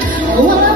oh you.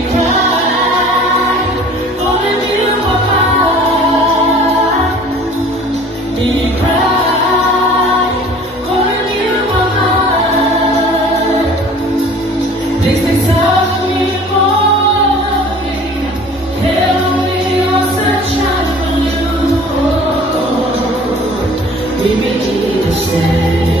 We in the sand.